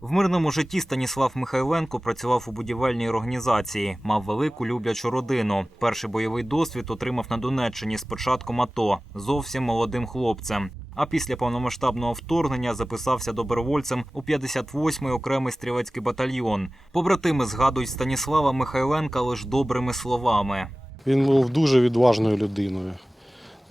В мирному житті Станіслав Михайленко працював у будівельній організації, мав велику люблячу родину. Перший бойовий досвід отримав на Донеччині з початком АТО, зовсім молодим хлопцем. А після повномасштабного вторгнення записався добровольцем у 58-й окремий стрілецький батальйон. Побратими згадують Станіслава Михайленка лише добрими словами. Він був дуже відважною людиною.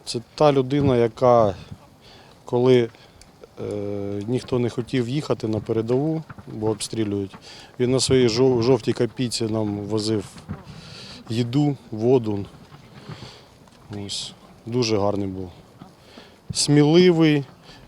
Це та людина, яка, коли ніхто не хотів їхати на передову, бо обстрілюють, він на своїй жовтій копійці нам возив їду, воду. Ось. Дуже гарний був. Сміливий,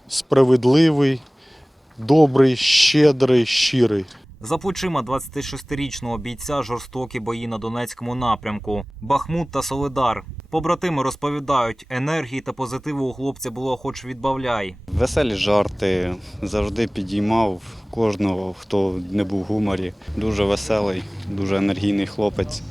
справедливий, добрий, щедрий, щирий. За плечима 26-річного бійця жорстокі бої на Донецькому напрямку, Бахмут та Солидар. Побратими розповідають, енергії та позитиву у хлопця було хоч відбавляй. Веселі жарти, завжди підіймав кожного, хто не був в гуморі. Дуже веселий, дуже енергійний хлопець.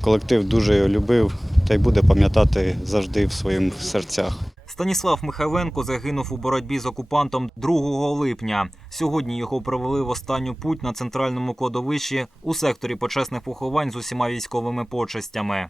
Колектив дуже його любив та й буде пам'ятати завжди в своїх серцях. Станіслав Михайленко загинув у боротьбі з окупантом 2 липня. Сьогодні його провели в останню путь на центральному кладовищі у секторі почесних поховань з усіма військовими почестями.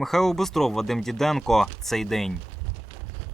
Михайло Бистров, Вадим Діденко. Цей день.